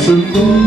曾共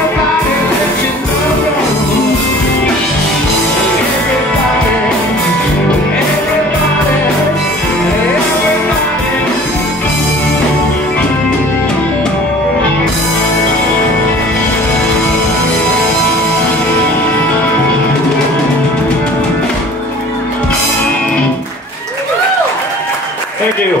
Thank you.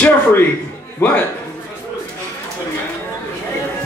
Jeffrey, what?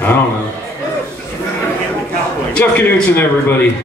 I don't know. Jeff Knutson, everybody.